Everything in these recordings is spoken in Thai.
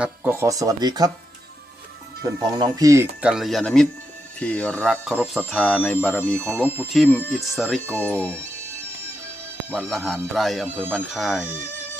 ครับก็ขอสวัสดีครับ เพื่อนพ้องน้องพี่กัลยาณมิตรที่รักเคารพศรัทธาในบารมีของหลวงปู่ทิมอิสริโก วัดละหารไร่อำเภอบ้านค่าย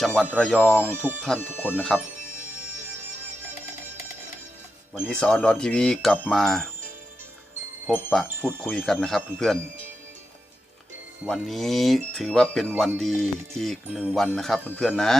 จังหวัดระยองทุกท่านทุกคนนะครับ วันนี้สอนดอนทีวีกลับมาพบปะพูดคุยกันนะครับเพื่อนๆวันนี้ถือว่าเป็นวันดีอีกหนึ่งวันนะครับเพื่อนๆนะ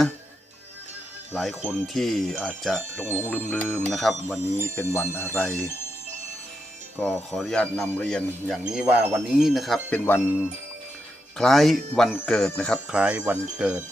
หลายคนที่อาจจะหลงหลงลืมลืมๆนะครับ วันนี้เป็นวันอะไร ก็ขออนุญาตนำเรียนอย่างนี้ว่าวันนี้นะครับเป็นวันคล้ายวันเกิดนะครับ คล้ายวันเกิด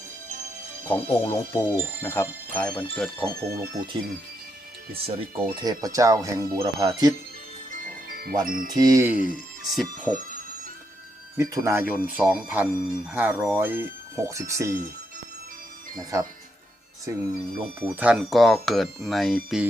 ขององค์หลวงปู่นะครับ คล้ายวันเกิดขององค์หลวงปู่ทิมอิสริโกเทพเจ้าแห่งบูรพาทิตวันที่ 16 มิถุนายน 2564 นะครับ ซึ่งหลวงปู่ท่านก็เกิดในปี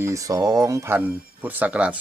2000 พุทธศักราช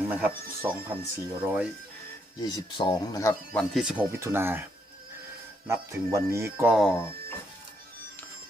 2422 นะครับ 2422 นะครับ วันที่ 16 มิถุนา นับถึงวันนี้ก็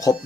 ครบ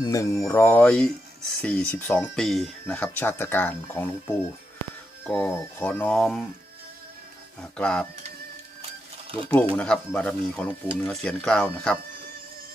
142 ปีนะครับ ชาติการของหลวงปู่ ก็ขอน้อมอกราบหลวงปู่นะครับ บารมีของหลวงปู่เนื้อเสียนเกล้านะครับ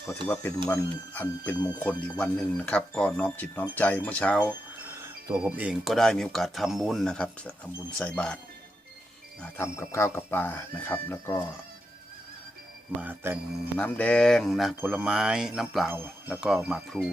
ก็ถือว่าเป็นวันอันเป็นมงคลอีกวันหนึ่งนะครับ ก็น้อมจิตน้อมใจเมื่อเช้า ตัวผมเองก็ได้มีโอกาสทำบุญนะครับทำบุญใส่บาตรทำกับข้าวกับปลานะครับ แล้วก็ มาแต่งน้ำแดงนะผลไม้น้ำเปล่า แล้วก็หมากพลู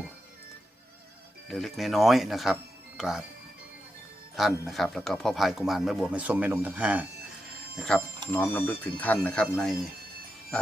เล็กๆน้อยๆนะครับ กราบท่านนะครับ แล้วก็พ่อพายกุมารแม่บัวแม่ส้มแม่นมทั้งห้านะครับน้อมนำลึกถึงท่านนะครับใน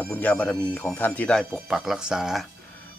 บุญญาบารมีของท่านที่ได้ปกปักรักษา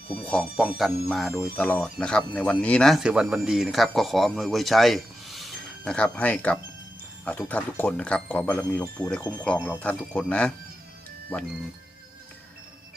คุ้มครองป้องกันมาโดยตลอดนะครับ ในวันนี้นะถือวันวันดีนะครับ ก็ขออำนวยไว้ใช้นะครับ ให้กับทุกท่านทุกคนนะครับ ขอบารมีหลวงปู่ได้คุ้มครองเราท่านทุกคนนะ วัน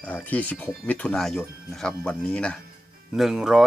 อ่าที่ 16 มิถุนายนนะครับ วันนี้นะ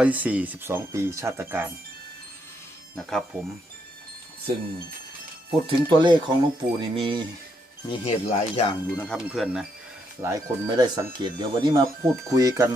142 ปีชาติการนะครับ ผมซึ่งพูดถึงตัวเลขของหลวงปู่นี่มีมีเหตุหลายอย่างอยู่นะครับเพื่อนๆนะ หลายคนไม่ได้สังเกต เดี๋ยววันนี้มาพูดคุยกัน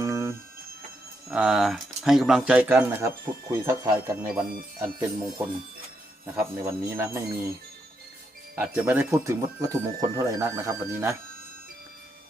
ให้กำลังใจกันนะครับ พูดคุยทักทายกันในวันอันเป็นมงคลนะครับ ในวันนี้นะไม่มีอาจจะไม่ได้พูดถึงวัตถุมงคลเท่าไหร่นักนะครับ วันนี้นะ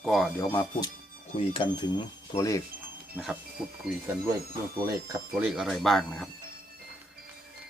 ก็เดี๋ยวมาพูดคุยกันถึงตัวเลขนะครับ พูดคุยกันด้วยเรื่องตัวเลขครับตัวเลขอะไรบ้างนะครับ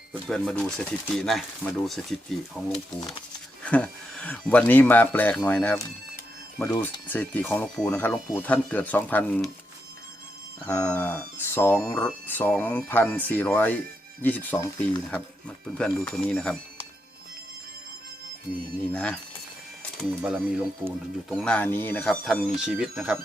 เพื่อนๆมาดูสถิตินะ มาดูสถิติของหลวงปู่วันนี้มาแปลกหน่อยนะครับ มาดูสถิติของหลวงปู่นะครับหลวงปู่ท่านเกิด 2,000อ่าสองสองพันสี่ร้อยยี่สิบสองปีนะครับเพื่อนๆดูตัวนี้นะครับ นี่นี่นะนี่บารมีหลวงปู่อยู่ตรงหน้านี้นะครับ ท่านมีชีวิตนะครับ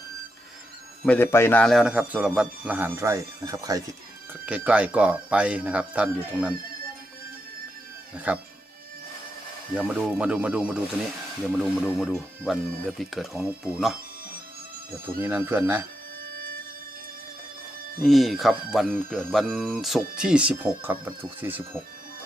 ไม่ได้ไปนานแล้วนะครับสำหรับวัดละหารไร่นะครับ ใครที่ใกล้ๆก็ไปนะครับ ท่านอยู่ตรงนั้นนะครับ เดี๋ยวมาดูมาดูมาดูมาดูตัวนี้ เดี๋ยวมาดูมาดูมาดูวันเดือนปีเกิดของหลวงปู่เนาะเดี๋ยวตัวนี้นั่นเพื่อนนะ นี่ครับวันเกิดวันศุกร์ที่ 16 ครับวันศุกร์ที่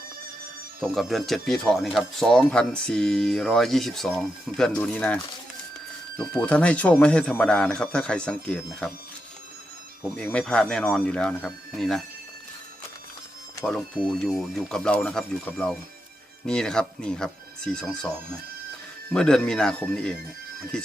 16 ตรงกับเดือน 7 ปีเถาะนี่ครับ 2422 เพื่อนดูนี้นะหลวงปู่ท่านให้โชคไม่ใช่ธรรมดานะครับ ถ้าใครสังเกตนะครับ ผมเองไม่พลาดแน่นอนอยู่แล้วนะครับ นี่นะพอหลวงปู่อยู่อยู่กับเรานะครับ อยู่กับเรา นี่นะครับนี่ครับ 422 นะ เมื่อเดือนมีนาคมนี้เองเนี่ยวันที่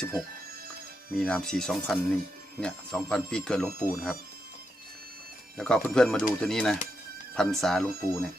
16 มีนาม4 2000นี่เนี่ย2,000 ปีเกิดหลวงปู่นะครับ แล้วก็เพื่อนๆมาดูตัวนี้นะพรรษาหลวงปู่เนี่ย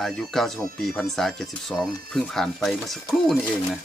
อายุ 96 ปีพรรษา 72 เพิ่งผ่านไปเมื่อสักครู่นี่เองนะ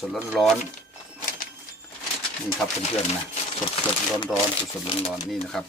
สดๆร้อนๆนี่ครับเพื่อนๆนะสดๆร้อนๆสดๆร้อนๆนี่นะครับ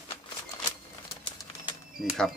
นี่ครับ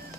501272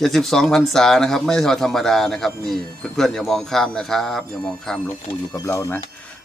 เจ็ดสิบสองพรรษานะครับ ไม่ธรรมดานะครับ นี่เพื่อนๆอย่ามองข้ามนะครับ อย่ามองข้ามหลวงปู่อยู่กับเรานะ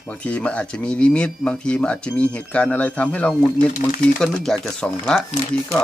บางทีมันอาจจะมีนิมิต บางทีมันอาจจะมีเหตุการณ์อะไรทำให้เราหงุดหงิดบางทีก็นึกอยากจะส่องพระบางทีก็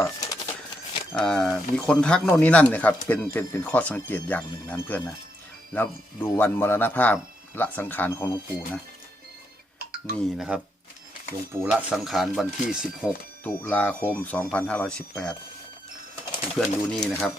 มีคนทักโน่นนี่นั่นนะครับเป็นเป็นเป็นข้อสังเกตอย่างหนึ่งนั้นเพื่อนนะแล้วดูวันมรณภาพละสังขารของหลวงปู่นะ นี่นะครับหลวงปู่ละสังขารวันที่ 16 ตุลาคม 2518 เพื่อนๆดูนี่นะครับ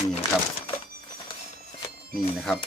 นี่นะครับ นี่นะครับ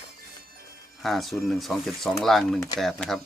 ห้าศูนย์หนึ่งสองเจ็ดสองล่างหนึ่งแปดนะครับ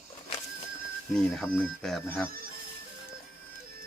นี่นะครับหนึ่งแปดนะครับ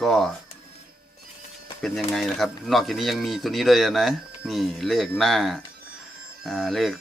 ก็เป็นยังไงนะครับ นอกจากนี้ยังมีตัวนี้ด้วยนะ นี่เลขหน้าอ่าเลข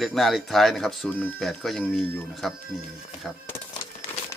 เลขหน้าเลขท้ายนะครับ018ก็ยังมีอยู่นะครับ นี่นะครับ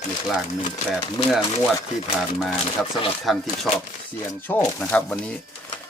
เลขล่าง18เมื่องวดที่ผ่านมานะครับสำหรับท่านที่ชอบเสี่ยงโชคนะครับ วันนี้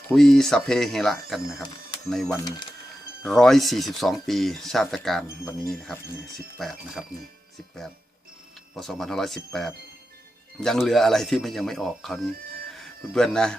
คุยสเพเฮระกันนะครับ ในวัน 142 ปีชาติการวันนี้นะครับนี่18 นะครับนี่18พศ2518 ยังเหลืออะไรที่มันยังไม่ออกคราวนี้ เพื่อนๆนะ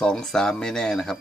สองสามไม่แน่นะครับ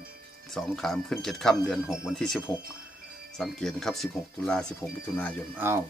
สองขามขึ้นเจ็ดค่ำเดือนหกวันที่สิบหกสังเกตนะครับสิบหกตุลาสิบหกมิถุนายนอ้าว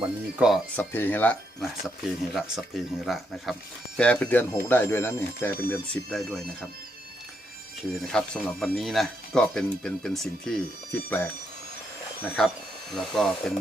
วันนี้ก็สเพเฮระนะสเพเฮระสเพเฮระนะครับ แปลเป็นเดือนหกได้ด้วยนะเนี่ยแปลเป็นเดือนสิบได้ด้วยนะครับ โอเคนะครับสำหรับวันนี้นะก็เป็นเป็นเป็นสิ่งที่ที่แปลกนะครับ แล้วก็เป็น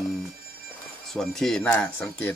ส่วนที่น่าสังเกต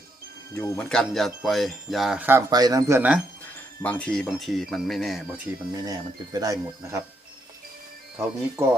อยู่เหมือนกันอย่าปล่อยอย่าข้ามไปนะเพื่อนนะ บางทีบางทีมันไม่แน่บางทีมันไม่แน่มันเป็นไปได้หมดนะครับคราวนี้ก็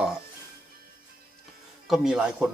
ก็มีหลายคน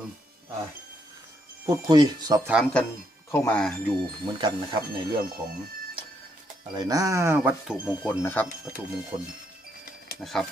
พูดคุยสอบถามกันเข้ามาอยู่เหมือนกันนะครับ ในเรื่องของอะไรนะวัตถุมงคลนะครับ วัตถุมงคล นะครับ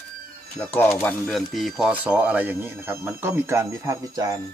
แล้วก็วันเดือนปีพศอะไรอย่างนี้นะครับ มันก็มีการวิพากษ์วิจารณ์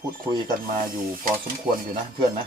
พูดคุยกันมาอยู่พอสมควรอยู่นะเพื่อนนะ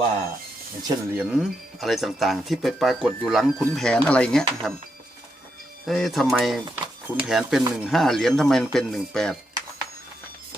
ว่าอย่างเช่นเหรียญอะไรต่างๆ ที่ไปปรากฏอยู่หลังขุนแผนอะไรเงี้ยนะครับเอ๊ะทำไมขุนแผนเป็นหนึ่งห้าเหรียญทำไมมันเป็นหนึ่งแปด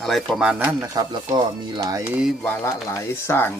อะไรประมาณนั้นนะครับ แล้วก็มีหลายวาระหลายสร้าง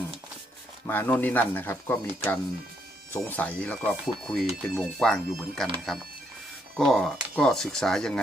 มาโน่นนี่นั่นนะครับ ก็มีการสงสัยแล้วก็พูดคุยเป็นวงกว้างอยู่เหมือนกันนะครับ ก็ก็ศึกษายังไง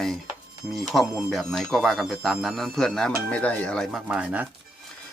มีข้อมูลแบบไหนก็ว่ากันไปตามนั้นนั่นเพื่อนนะมันไม่ได้อะไรมากมายนะ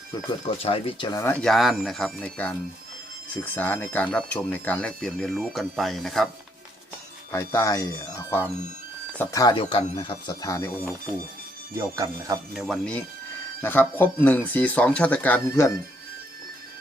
เพื่อนๆก็ใช้วิจารณญาณนะครับในการศึกษาในการรับชมในการแลกเปลี่ยนเรียนรู้กันไปนะครับ ภายใต้ความศรัทธาเดียวกันนะครับศรัทธาในองค์หลวงปู่เดียวกันนะครับ ในวันนี้นะครับ ครบหนึ่งสี่สองชาติการเพื่อน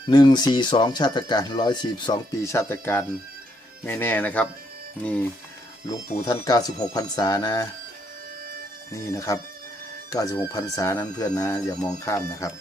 หนึ่งสี่สองชาติการร้อยสี่สองปีชาติการไม่แน่นะครับนี่ หลวงปู่ท่านเก้าสิบหกพรรษานะ นี่นะครับเก้าสิบหกพรรษานั้นเพื่อนนะ อย่ามองข้ามนะครับ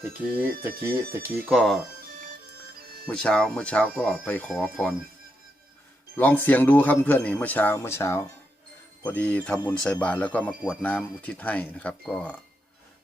ตะกี้ตะกี้ตะกี้ก็ เมื่อเช้าเมื่อเช้าก็ไปขอพรลองเสียงดูครับเพื่อนนี่เมื่อเช้าเมื่อเช้า พอดีทำบุญใส่บาตรแล้วก็มากวดน้ำอุทิศให้นะครับ ก็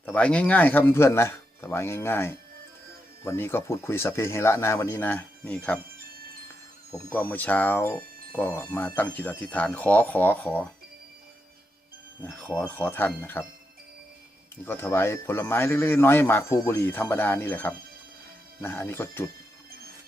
ถวายง่าย ๆ ครับเพื่อนนะถวายง่าย ๆ วันนี้ก็พูดคุยสพเพเฮระนะวันนี้นะ นี่ครับ ผมก็เมื่อเช้า ก็มาตั้งจิตอธิษฐานขอขอขอนะขอขอท่านนะครับนี่ก็ถวายผลไม้เล็กๆน้อยๆหมากพลูบุรีธรรมดานี่แหละครับนะอันนี้ก็จุด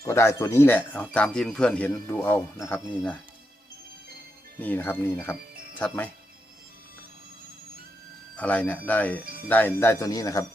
ก็ได้ตัวนี้แหละเอาตามที่เพื่อนเห็นดูเอานะครับ นี่นะ นี่นะครับนี่นะครับ ชัดไหมอะไรเนี่ยได้ได้ได้ตัวนี้นะครับ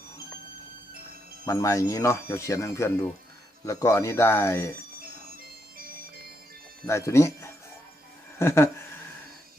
มันมาอย่างนี้เนาะเดี๋ยวเขียนให้เพื่อนดู แล้วก็อันนี้ได้ ได้ตัวนี้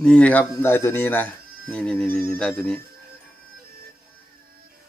นี่ครับได้ตัวนี้นะนี่นี่นี่นี่ได้ตัวนี้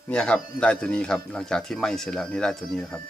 เนี่ยครับได้ตัวนี้ครับ หลังจากที่ไหม้เสร็จแล้วนี่ได้ตัวนี้นะครับ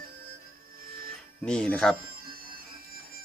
นี่นะครับ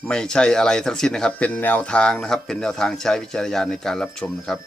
ไม่ใช่อะไรทั้งสิ้นนะครับ เป็นแนวทางนะครับ เป็นแนวทางใช้วิจารณญาณในการรับชมนะครับ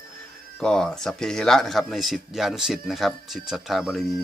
ก็สัพเพเฮระนะครับ ในสิทธิานุสิทธิ์นะครับสิทธิศรัทธาบารมี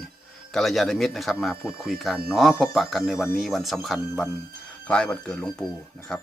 กัลยาณมิตรนะครับ มาพูดคุยกันเนาะพบปะกันในวันนี้วันสำคัญวัน คล้ายวันเกิดหลวงปู่นะครับ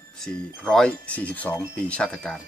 442 ปีชาติการ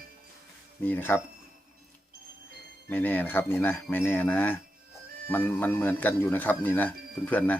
นี่นะครับ ไม่แน่นะครับนี่นะไม่แน่นะ มันมันเหมือนกันอยู่นะครับนี่นะเพื่อนๆนะ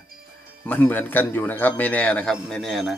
มันเหมือนกันอยู่นะครับ ไม่แน่นะครับ ไม่แน่นะ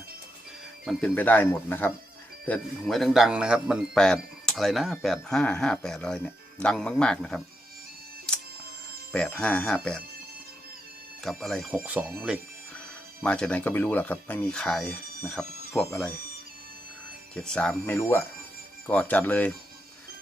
มันเป็นไปได้หมดนะครับแต่หวยดัง ๆ นะครับ มันแปดอะไรนะแปดห้าห้าแปดอะไรเนี่ยดังมาก ๆนะครับแปดห้าห้าแปดกับอะไรหกสองเลข มาจากไหนก็ไม่รู้หรอกครับ ไม่มีขายนะครับ พวกอะไรเจ็ดสามไม่รู้อะก็จัดเลย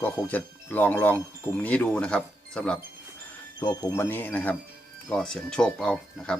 ก็คงจะลองลองกลุ่มนี้ดูนะครับสำหรับตัวผมวันนี้นะครับ ก็เสี่ยงโชคเอานะครับ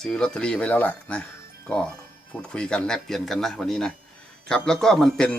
ซื้อลอตเตอรี่ไว้แล้วล่ะนะก็พูดคุยกันแลกเปลี่ยนกันนะวันนี้นะครับ แล้วก็มันเป็น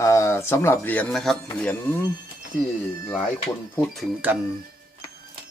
อ่าสำหรับเหรียญนะครับเหรียญที่หลายคนพูดถึงกัน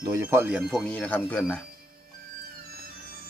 โดยเฉพาะเหรียญพวกนี้นะครับเพื่อนนะ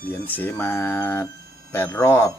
เหรียญเสมาแปดรอบ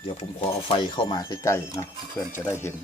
เดี๋ยวผมขอเอาไฟเข้ามาใกล้ๆนะเพื่อนจะได้เห็น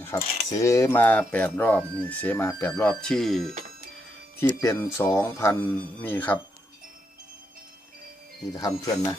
นะครับเสมาแปดรอบนี่เสมาแปดรอบที่ที่เป็นสองพันนี่ครับ นี่นะครับเพื่อนนะ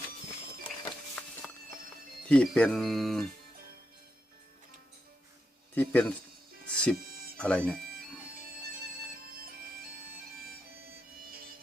ที่เป็น ที่เป็นสิบอะไรเนี่ย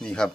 นี่ครับ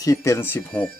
ที่เป็นสิบหก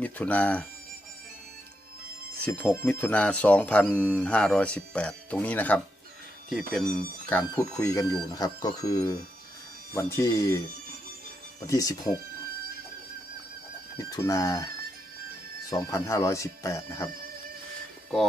มิถุนาสิบหกมิถุนาสองพันห้าร้อยสิบแปดตรงนี้นะครับ ที่เป็นการพูดคุยกันอยู่นะครับ ก็คือวันที่วันที่สิบหกมิถุนาสองพันห้าร้อยสิบแปดนะครับ ก็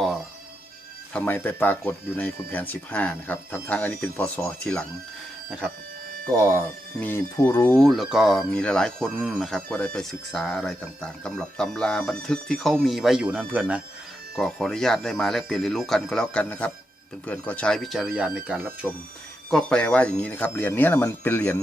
ทำไมไปปรากฏอยู่ในคุณแผน 15 นะครับ ทั้งทางๆอันนี้เป็นพศทีหลังนะครับ ก็มีผู้รู้แล้วก็มีหลายๆคนนะครับ ก็ได้ไปศึกษาอะไรต่างๆตำรับตำราบันทึกที่เขามีไว้อยู่นั่นเพื่อนนะ ก็ขออนุญาตได้มาแลกเปลี่ยนเรียนรู้กันก็แล้วกันนะครับ เพื่อนๆก็ใช้วิจารณญาณในการรับชม ก็แปลว่าอย่างนี้นะครับ เหรียญนี้นะมันเป็นเหรียญ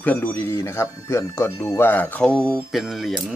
เพื่อนดูดีๆนะครับ เพื่อนก็ดูว่าเขาเป็นเหรียญ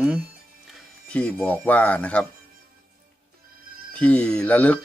ที่บอกว่านะครับ ที่ระลึก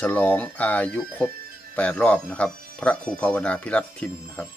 ฉลองอายุครบ8 รอบนะครับ พระครูภาวนาพิรัตทิมนะครับ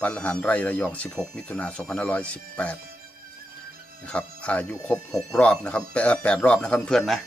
ปัลหารไร่ระยอง 16 มิถุนา2518 นะครับ อายุครบ 6 รอบนะครับแปดแปดรอบนะครับเพื่อนนะ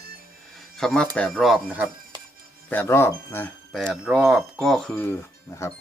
คำว่า 8 รอบนะครับ 8 รอบนะ8รอบก็คือนะครับ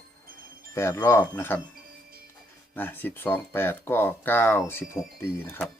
8 รอบนะครับนะ12 8 ก็ 96 ปีนะครับ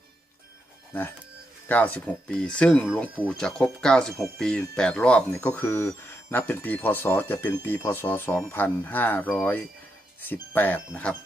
นะ 96 ปี ซึ่งหลวงปู่จะครบ 96 ปี 8 รอบเนี่ยก็คือ นับเป็นปีพศจะเป็นปีพศ 2518 นะครับ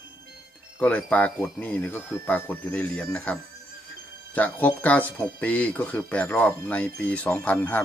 ก็เลยปรากฏนี่เนี่ยก็คือปรากฏอยู่ในเหรียญนะครับ จะครบ 96 ปีก็คือ 8 รอบในปี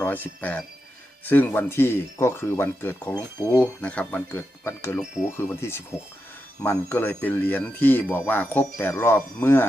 2518 ซึ่งวันที่ก็คือวันเกิดของหลวงปู่นะครับ วันเกิดวันเกิดหลวงปู่คือวันที่ 16 มันก็เลยเป็นเหรียญที่บอกว่าครบ 8 รอบเมื่อ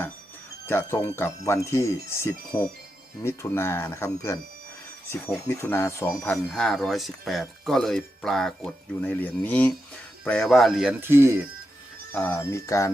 จะตรงกับวันที่ 16 มิถุนานะครับเพื่อน 16 มิถุนายน2518 ก็เลยปรากฏอยู่ในเหรียญนี้ แปลว่าเหรียญที่มีการ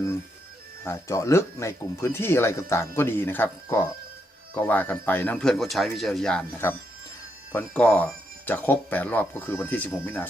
เจาะลึกในกลุ่มพื้นที่อะไรต่างๆ ก็ดีนะครับ ก็ก็ว่ากันไปนั่นเพื่อนก็ใช้วิจารณญาณนะครับเพราะก็จะครบ 8 รอบก็คือวันที่ 16 มิถุนายน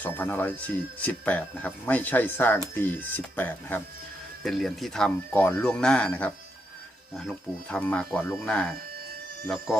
2518นะครับ ไม่ใช่สร้างปี 18 นะครับ เป็นเหรียญที่ทำก่อนล่วงหน้านะครับหลวงปู่ทำมาก่อนล่วงหน้า แล้วก็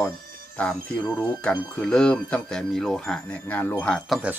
ตามที่รู้ๆกันคือเริ่มตั้งแต่มีโลหะเนี่ยงานโลหะตั้งแต่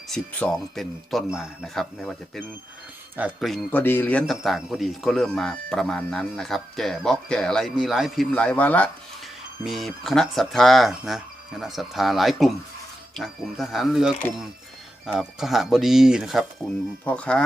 2512 เป็นต้นมานะครับ ไม่ว่าจะเป็นกลิ่งก็ดีเหรียญต่างๆ ก็ดีก็เริ่มมาประมาณนั้นนะครับ แก่บล็อกแก่อะไรมีหลายพิมพ์หลายวาระมีคณะศรัทธานะคณะศรัทธาหลายกลุ่มนะกลุ่มทหารเรือกลุ่มอ่าขหบดีนะครับ กลุ่มพ่อค้า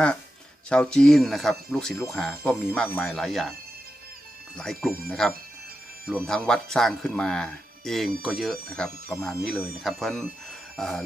ชาวจีนนะครับ ลูกศิษย์ลูกหาก็มีมากมายหลายอย่างหลายกลุ่มนะครับ รวมทั้งวัดสร้างขึ้นมาเองก็เยอะนะครับประมาณนี้เลยนะครับ เพราะ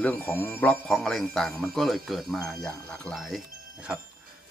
เรื่องของบล็อกของอะไรต่างๆ มันก็เลยเกิดมาอย่างหลากหลายนะครับ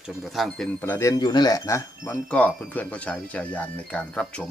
จนกระทั่งเป็นประเด็นอยู่นั่นแหละนะมันก็เพื่อนๆก็ใช้วิจารณญาณในการรับชม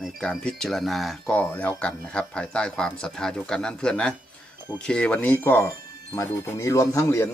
ในการพิจารณาก็แล้วกันนะครับ ภายใต้ความศรัทธาเดียวกันนั่นเพื่อนนะโอเค วันนี้ก็มาดูตรงนี้รวมทั้งเหรียญ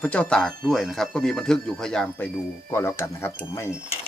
พระเจ้าตากด้วยนะครับ ก็มีบันทึกอยู่พยายามไปดูก็แล้วกันนะครับ ผมไม่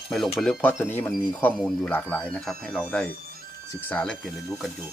ไม่ลงไปลึกเพราะตัวนี้มันมีข้อมูลอยู่หลากหลายนะครับ ให้เราได้ศึกษาและเปลี่ยนเรียนรู้กันอยู่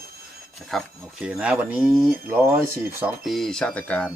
นะครับโอเคนะวันนี้ร้อยสี่สองปีชาติการ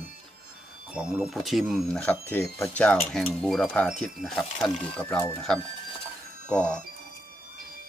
ของหลวงปู่ทิมนะครับ เทพเจ้าแห่งบูรพาทิตนะครับ ท่านอยู่กับเรานะครับ ก็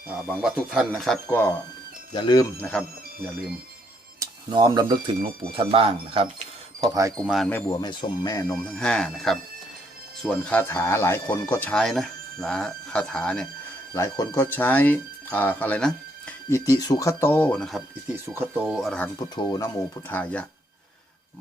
อ่าหวังว่าทุกท่านนะครับก็อย่าลืมนะครับ อย่าลืมน้อมรำลึกถึงหลวงปู่ท่านบ้างนะครับ พ่อพายกุมารแม่บัวแม่ส้มแม่นมทั้งห้านะครับ ส่วนคาถาหลายคนก็ใช้นะนะคาถาเนี่ยหลายคนก็ใช้อ่าอะไรนะ อิติสุขโตนะครับ อิติสุขโตอรหังพุทโธนะโมพุทธายะ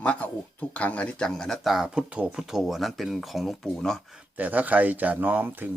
มะอุทุกขังอนิจจังอนัตตาพุทโธพุทโธนั้นเป็นของหลวงปู่เนาะแต่ถ้าใครจะน้อมถึง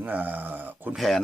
คุณแผน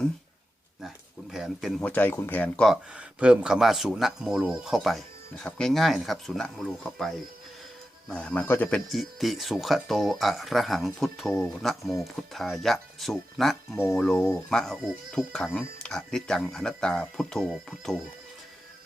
นะคุณแผนเป็นหัวใจคุณแผนก็เพิ่มคำว่าสุนโมโลเข้าไปนะครับ ง่ายๆนะครับสุนโมโลเข้าไป นะมันก็จะเป็นอิติสุขโตอะระหังพุทโธนะโมพุทธายะ สุนะโมโลมะอุทุกขังอนิจังอนัตตาพุทโธพุทโธ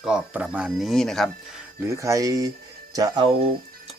ก็ประมาณนี้นะครับ หรือใครจะเอา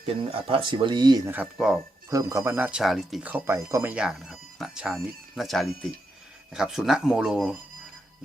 เป็นอภศิวลีนะครับ ก็เพิ่มคำว่านาชาลิติเข้าไปก็ไม่ยากนะครับนาชานินาชาลิตินะครับ สุนะโมโล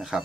นะครับ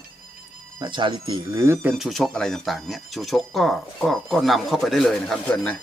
นาชาลิติหรือเป็นชูชกอะไรต่างๆเนี่ยชูชกก็ก็ก็นำเข้าไปได้เลยนะครับเพื่อนนะ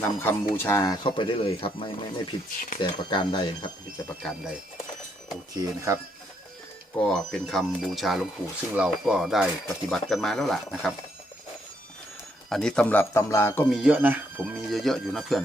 นำคำบูชาเข้าไปได้เลยครับ ไม่ไม่ไม่ผิดแต่ประการใดนะครับไม่ผิดแต่ประการใดโอเคนะครับ ก็เป็นคำบูชาหลวงปู่ซึ่งเราก็ได้ปฏิบัติกันมาแล้วล่ะนะครับ อันนี้ตำรับตำราก็มีเยอะนะ ผมมีเยอะๆอยู่นะเพื่อน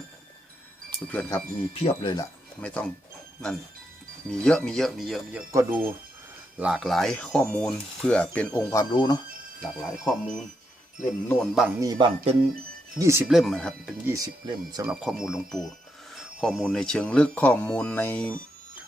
เพื่อนครับมีเพียบเลยล่ะ ไม่ต้องนั่นมีเยอะมีเยอะมีเยอะมีเยอะก็ดูหลากหลายข้อมูลเพื่อเป็นองค์ความรู้เนาะหลากหลายข้อมูลเล่มโน่นบ้างนี่บ้างเป็น ยี่สิบเล่มนะครับ เป็นยี่สิบเล่มสำหรับข้อมูลหลวงปู่ ข้อมูลในเชิงลึกข้อมูลใน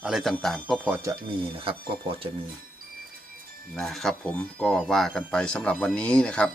อะไรต่างๆ ก็พอจะมีนะครับ ก็พอจะมีนะครับผมก็ว่ากันไปสำหรับวันนี้นะครับ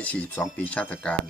142ปีชาติการ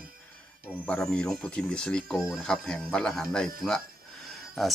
องค์บารมีหลวงปู่ทิมบิสริโกนะครับ แห่งวัดละหารได้พุละ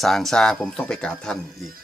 สางซาผมต้องไปกราบท่านอีก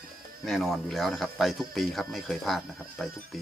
แน่นอนอยู่แล้วนะครับ ไปทุกปีครับไม่เคยพลาดนะครับ ไปทุกปี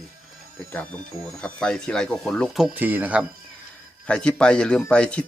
ไปกราบหลวงปู่นะครับ ไปทีไรก็ขนลุกทุกทีนะครับ รที่ไปอย่าลืมไปที่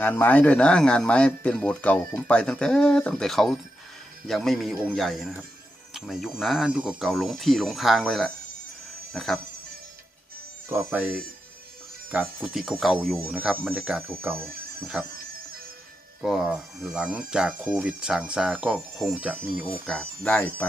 งานไม้ด้วยนะ งานไม้เป็นโบสถ์เก่าผมไปตั้งแต่ ตั้งแต่เขายังไม่มีองค์ใหญ่นะครับในยุคนั้นยุคเก่าหลงที่หลงทางไว้แหละนะครับ ก็ไปกราบกุฏิเก่าๆอยู่นะครับบรรยากาศเก่าๆนะครับ ก็หลังจากโควิดสางซาก็คงจะมีโอกาสได้ไป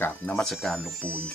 กราบนมัสการหลวงปู่อีก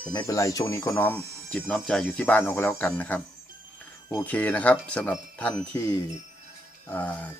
แต่ไม่เป็นไรช่วงนี้ก็น้อมจิตน้อมใจอยู่ที่บ้านเอาก็แล้วกันนะครับ โอเคนะครับสำหรับท่านที่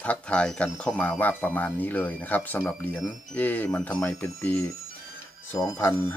ทักทายกันเข้ามาว่าประมาณนี้เลยนะครับสำหรับเหรียญเอ๊ะมันทำไมเป็นปี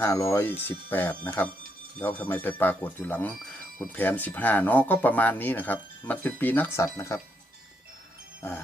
2518 นะครับ แล้วทำไมไปปรากฏอยู่หลังขุนแผน 15 เนาะก็ประมาณนี้นะครับ มันเป็นปีนักสัตว์นะครับ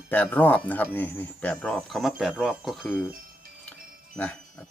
แปดรอบนะครับนี่นี่แปดรอบคำว่าแปดรอบก็คือนะ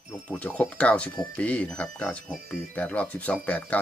หลวงปู่จะครบ 96 ปีนะครับ 96 ปี 8 รอบ 12 8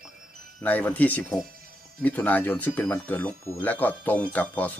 96 ในวันที่ 16 มิถุนายนซึ่งเป็นวันเกิดหลวงปู่และก็ตรงกับพศ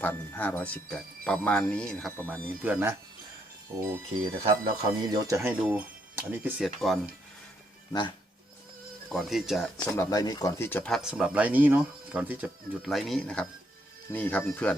2518 ประมาณนี้นะครับ ประมาณนี้เพื่อนนะ โอเคนะครับ แล้วคราวนี้เดี๋ยวจะให้ดูอันนี้พิเศษก่อนนะ ก่อนที่จะสำหรับไลน์นี้ก่อนที่จะพักสำหรับไลน์นี้เนาะก่อนที่จะหยุดไลน์นี้นะครับ นี่ครับเพื่อน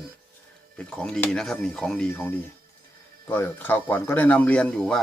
เป็นของดีนะครับ นี่ของดีของดี ก็คราวก่อนก็ได้นำเรียนอยู่ว่า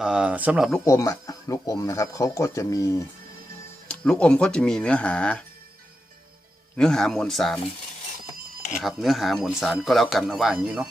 อ่าสำหรับลูกอมอะลูกอมนะครับเขาก็จะมี ลูกอมก็จะมีเนื้อหา เนื้อหามวลสารนะครับ เนื้อหามวลสารก็แล้วกันนะว่าอย่างนี้เนาะ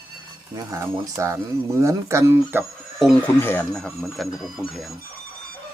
เนื้อหามวลสารเหมือนกันกับองค์ขุนแผนนะครับ เหมือนกันกับองค์ขุนแผน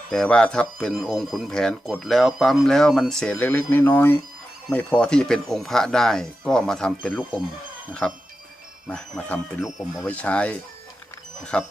แต่ว่าถ้าเป็นองค์ขุนแผนกดแล้วปั๊มแล้วมันเศษเล็กๆน้อยๆไม่พอที่จะเป็นองค์พระได้ ก็มาทำเป็นลูกอมนะครับมามาทำเป็นลูกอมเอาไว้ใช้นะครับ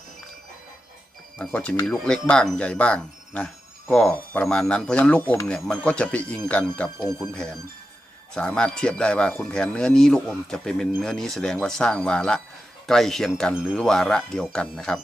มันก็จะมีลูกเล็กบ้างใหญ่บ้างนะ ก็ประมาณนั้นเพราะฉะนั้นลูกอมเนี่ยมันก็จะไปอิงกันกับองค์ขุนแผน สามารถเทียบได้ว่าขุนแผนเนื้อนี้ลูกอมจะไปเป็นเนื้อนี้แสดงว่าสร้างวาระใกล้เคียงกันหรือวาระเดียวกันนะครับ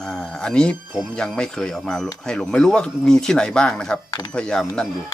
อ่าอันนี้ผมยังไม่เคยเอามาให้ลงไม่รู้ว่ามีที่ไหนบ้างนะครับ ผมพยายามนั่นอยู่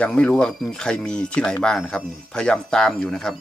ยังไม่รู้ว่าใครมีที่ไหนบ้างนะครับนี่พยายามตามอยู่นะครับ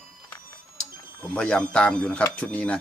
ผมพยายามตามอยู่นะครับ ชุดนี้นะ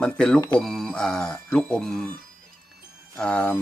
มันเป็นลูกอมอ่าลูกอมอ่า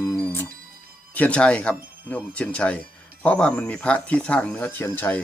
เทียนชัยครับเนื้ออมเทียนชัย เพราะว่ามันมีพระที่สร้างเนื้อเทียนชัย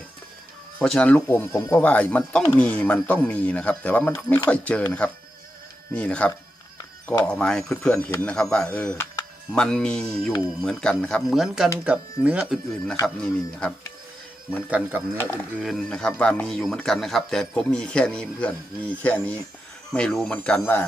เพราะฉะนั้นลูกอมผมก็ว่ามันต้องมีมันต้องมีนะครับ แต่ว่ามันไม่ค่อยเจอนะครับ นี่นะครับ ก็เอามาให้เพื่อนๆเห็นนะครับ ว่า เออ มันมีอยู่เหมือนกันนะครับ เหมือนกันกับเนื้ออื่นๆนะครับ นี่นี่นะครับ เหมือนกันกับเนื้ออื่นๆนะครับ ว่ามีอยู่เหมือนกันนะครับ แต่ผมมีแค่นี้เพื่อนมีแค่นี้ ไม่รู้เหมือนกันว่า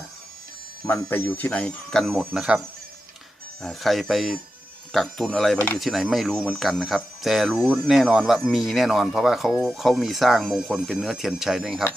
มันไปอยู่ที่ไหนกันหมดนะครับใครไป กักตุนอะไรไปอยู่ที่ไหนไม่รู้เหมือนกันนะครับ แต่รู้แน่นอนว่ามีแน่นอน เพราะว่าเขาเขามีสร้างมงคลเป็นเนื้อเทียนชัยด้วยครับ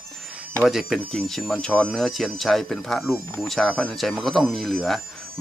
ไม่ว่าจะเป็นกิ่งชินบัญชรเนื้อเทียนชัยเป็นพระรูปบูชาพระเทียนชัยมันก็ต้องมีเหลือ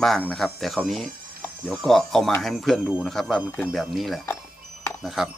บ้างนะครับ แต่คราวนี้เดี๋ยวก็เอามาให้เพื่อนๆดูนะครับ ว่ามันเป็นแบบนี้แหละนะครับ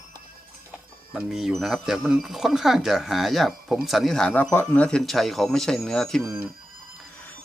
มันมีอยู่นะครับ แต่มันค่อนข้างจะหายากผมสันนิษฐานว่าเพราะเนื้อเทียนชัยเขาไม่ใช่เนื้อที่มัน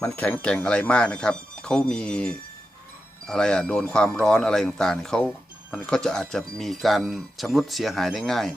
มันแข็งแกร่งอะไรมากนะครับเขามี อะไรอะโดนความร้อนอะไรต่างๆเนี่ยเขามันก็จะอาจจะมีการชำรุดเสียหายได้ง่าย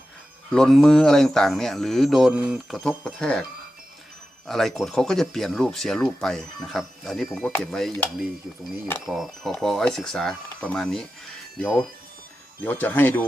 หล่นมืออะไรต่างๆเนี่ยหรือโดนกระทบกระแทก อะไรกดเขาก็จะเปลี่ยนรูปเสียรูปไปนะครับอันนี้ผมก็เก็บไว้อย่างดีอยู่ตรงนี้อยู่พอพอพอไว้ศึกษาประมาณนี้ เดี๋ยว เดี๋ยวจะให้ดู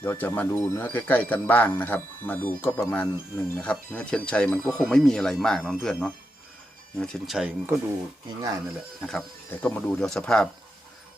เดี๋ยวจะมาดูเนื้อใกล้ ๆ กันบ้างนะครับ มาดูก็ประมาณหนึ่งนะครับ เนื้อเทียนชัยมันก็คงไม่มีอะไรมากน้องเพื่อนเนาะ นื้อเทียนชัยมันก็ดูง่ายๆนั่นแหละนะครับ แต่ก็มาดูเดี๋ยวสภาพ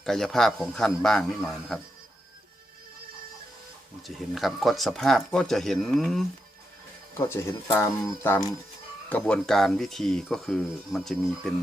กายภาพของท่านบ้างนิดหน่อยนะครับจะเห็นนะครับก็สภาพก็จะเห็น ก็จะเห็นตามตามกระบวนการวิธีก็คือมันจะมีเป็น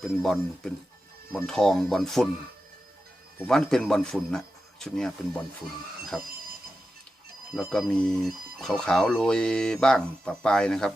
เป็นบอลเป็นบอลทองบอลฝุ่น ผมว่าเป็นบอลฝุ่นนะชุดนี้เป็นบอลฝุ่นนะครับ แล้วก็มีขาวๆโรยบ้างปะปลายนะครับ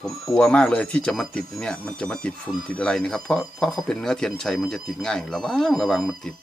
ผมกลัวมากเลยที่จะมาติดเนี่ย มันจะมาติดฝุ่นติดอะไรนะครับ เพราะเพราะเขาเป็นเนื้อเทียนชัยมันจะติดง่ายระวังระวังมันติด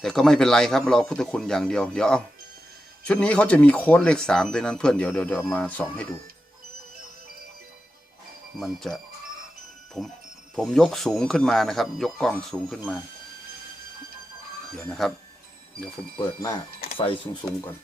แต่ก็ไม่เป็นไรครับเราพุทธคุณอย่างเดียวเดี๋ยวเอาชุดนี้เขาจะมีโค้ดเลขสามด้วยนั้นเพื่อนเดี๋ยวเดี๋ยวเดี๋ยวมาส่องให้ดู มันจะผมผมยกสูงขึ้นมานะครับ ยกกล้องสูงขึ้นมา เดี๋ยวนะครับ เดี๋ยวผมเปิดหน้าไฟสูงๆก่อน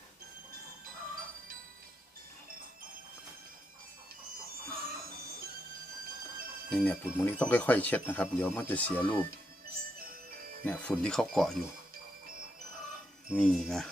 นี่เนี่ยปุ่มตรงนี้ต้องค่อยๆเช็ดนะครับ เดี๋ยวมันจะเสียรูป เนี่ยฝุ่นที่เขาเกาะอยู่ นี่นะ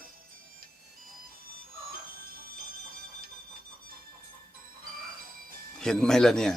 เห็นไหมล่ะเนี่ย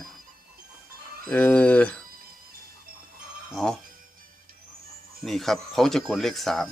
เออเอานี่ครับ เขาจะกดเลขสาม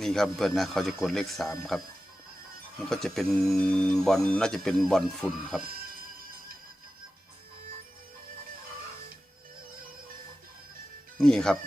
นี่ครับเพื่อนนะ เขาจะกดเลขสามครับ มันก็จะเป็นบอลน่าจะเป็นบอลฝุ่นครับ นี่ครับ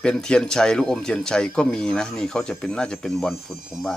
เป็นเทียนชัยลูกอมเทียนชัยก็มีนะนี่เขาจะเป็นน่าจะเป็นบอลฝุ่นผมว่า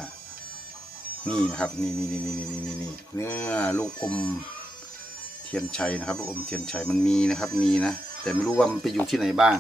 นี่นะครับ นี่นี่นี่นี่นี่นี่นี่เนื้อลูกอมเทียนชัยนะครับ ลูกอมเทียนชัยมันมีนะครับมีนะแต่ไม่รู้ว่ามันไปอยู่ที่ไหนบ้าง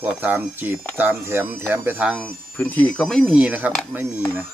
ก็ตามจีบตามแถมแถมไปทางพื้นที่ก็ไม่มีนะครับ ไม่มีนะ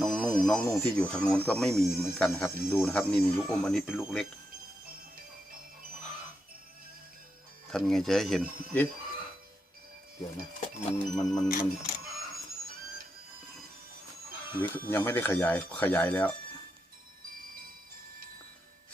น้องนุ่งน้องนุ่งที่อยู่ทางโน้นก็ไม่มีเหมือนกันครับ ดูนะครับนี่นี่ลูกอมอันนี้เป็นลูกเล็กทำยังไงจะให้เห็นเอ๊ะเดี๋ยวนะมันมันมันมันหรือยังไม่ได้ขยายขยายแล้ว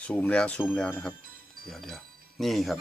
ซูมแล้วซูมแล้วนะครับ เดี๋ยวเดี๋ยวนี่ครับ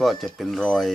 ก็จะเป็นรอย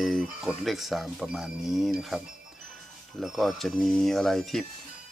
กดเลขสามประมาณนี้นะครับ แล้วก็จะมีอะไรที่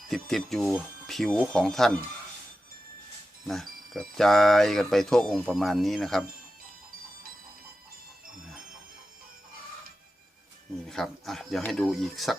ติดติดอยู่ผิวของท่านนะกระจายกันไปทั่วองค์ประมาณนี้นะครับนี่นะครับอะเดี๋ยวให้ดูอีกสัก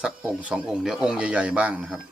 สักองค์สององค์เดี๋ยวองค์ใหญ่ ๆ บ้างนะครับ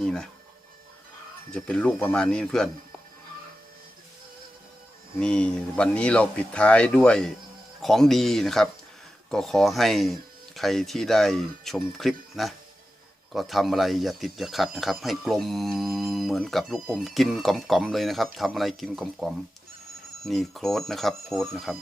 นี่นะ จะเป็นลูกประมาณนี้เพื่อน นี่วันนี้เราปิดท้ายด้วยของดีนะครับ ก็ขอให้ใครที่ได้ชมคลิปนะ ก็ทำอะไรอย่าติดอย่าขัดนะครับ ให้กลมเหมือนกับลูกอมกินกล่อมๆเลยนะครับทำอะไรกินกล่อมๆนี่โค้ดนะครับโค้ดนะครับ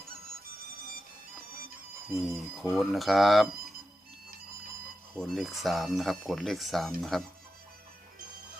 นี่โค้ดนะครับโค้ดเลขสามนะครับ กดเลขสามนะครับ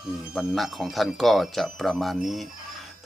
นี่บรรณะของท่านก็จะประมาณนี้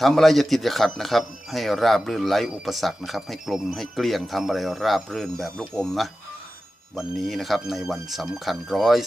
ทำอะไรอย่าติดอย่าขัดนะครับ ให้ราบรื่นไร้อุปสรรคนะครับ ให้กลมให้เกลี้ยงทำอะไรราบรื่นแบบลูกอมนะ วันนี้นะครับในวันสำคัญ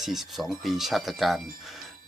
142 ปีชาติการ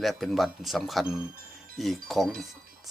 และเป็นวันสำคัญอีกของ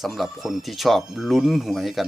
สำหรับคนที่ชอบลุ้นหวยกัน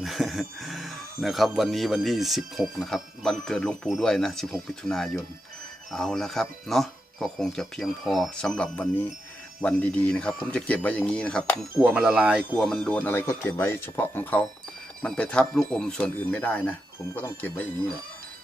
นะครับ วันนี้วันที่ 16 นะครับ วันเกิดหลวงปู่ด้วยนะ 16 มิถุนายน เอาละครับเนาะก็คงจะเพียงพอสำหรับวันนี้ วันดีๆนะครับ ผมจะเก็บไว้อย่างนี้นะครับผมกลัวมันละลาย กลัวมันโดนอะไรก็เก็บไว้เฉพาะของเขามันไปทับลูกอมส่วนอื่นไม่ได้นะผมก็ต้องเก็บไว้อย่างนี้แหละ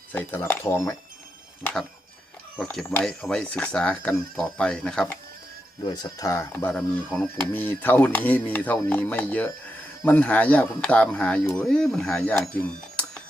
ใส่ตลับทองไว้นะครับ ก็เก็บไว้เอาไว้ศึกษากันต่อไปนะครับ ด้วยศรัทธาบารมีของหลวงปู่มีเท่านี้มีเท่านี้ไม่เยอะ มันหายากผมตามหาอยู่เอ๊ะมันหายากจริง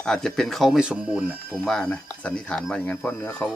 อาจจะเป็นเขาไม่สมบูรณ์น่ะผมว่านะสันนิษฐานว่าอย่างนั้นเพราะเนื้อเขา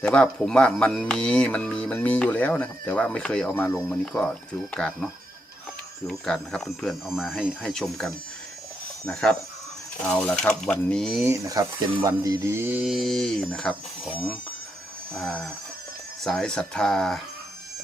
แต่ว่าผมว่ามันมีมันมีมันมีอยู่แล้วนะครับ แต่ว่าไม่เคยเอามาลงวันนี้ก็ถือโอกาสเนาะถือโอกาสนะครับเพื่อนๆเอามาให้ให้ชมกันนะครับ เอาละครับวันนี้นะครับเป็นวันดีๆนะครับของอาสายศรัทธา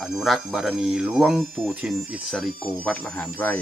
อนุรักษ์บารมีหลวงปู่ทิมอิสริโกวัดละหารไร่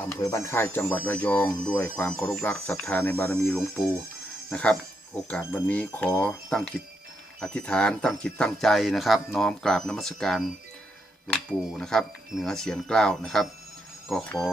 อำเภอบ้านค่ายจังหวัดระยอง ด้วยความเคารพรักศรัทธาในบารมีหลวงปู่นะครับ โอกาสวันนี้ขอตั้งจิต อธิษฐานตั้งจิตตั้งใจนะครับ น้อมกราบนมัสการหลวงปู่นะครับ เหนือเสียนกล้าวนะครับ ก็ขอ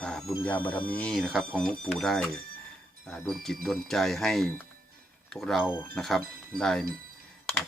อบุญญาบารมีนะครับ ของหลวงปู่ได้ดลจิตดลใจให้พวกเรานะครับได้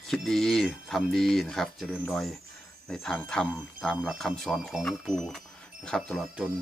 คิดดีทำดีนะครับเจริญรอยในทางธรรมตามหลักคำสอนของหลวงปู่นะครับ ตลอดจน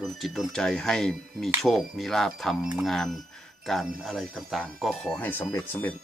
ดนจิตดนใจให้มีโชคมีลาบทำงานการอะไรต่างๆ ก็ขอให้สำเร็จสำเร็จ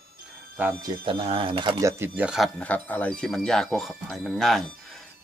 ตามเจตนานะครับ อย่าติดอย่าขัดนะครับ อะไรที่มันยากก็ให้มันง่าย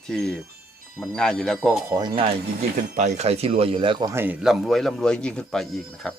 ที่มันง่ายอยู่แล้วก็ขอให้ง่ายยิ่งยิ่งขึ้นไปใครที่รวยอยู่แล้วก็ให้ร่ำรวยร่ำรวยยิ่งขึ้นไปอีกนะครับ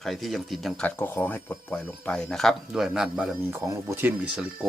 ใครที่ยังติดยังขัดก็ขอให้ปลดปล่อยลงไปนะครับ ด้วยอำนาจบารมีของหลวงปู่ทิมอิสริโก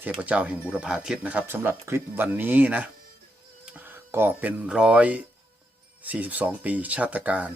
เทพเจ้าแห่งบุรพาทิตนะครับสำหรับคลิปวันนี้นะก็เป็นร้อย42 ปีชาติการ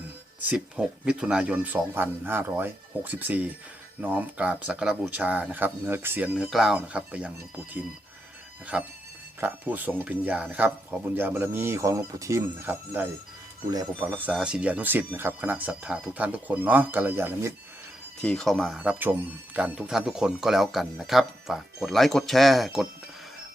16 มิถุนายน 2564 น้อมกราบสักการบูชานะครับ เนื้อเสียนเนื้อกล้าวนะครับ ไปยังหลวงปู่ทิมนะครับ พระผู้ทรงปิญญานะครับ ขอบุญญาบารมีของหลวงปู่ทิมนะครับ ได้ดูแลปกปักรักษาศิษยานุศิษย์นะครับคณะศรัทธาทุกท่านทุกคนเนาะกัลยาณมิตรที่เข้ามารับชมกันทุกท่านทุกคนก็แล้วกันนะครับ ฝากกดไลค์กดแชร์ กด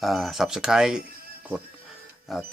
อ่า subscribe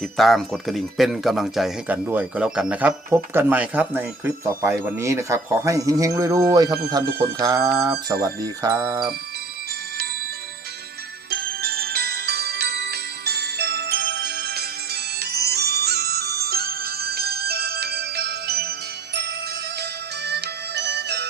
ติดตามกดกระดิ่งเป็นกำลังใจให้กันด้วยก็แล้วกันนะครับ พบกันใหม่ครับในคลิปต่อไปวันนี้นะครับ ขอให้เฮงๆรวยๆครับทุกท่านทุกคนครับ สวัสดีครับ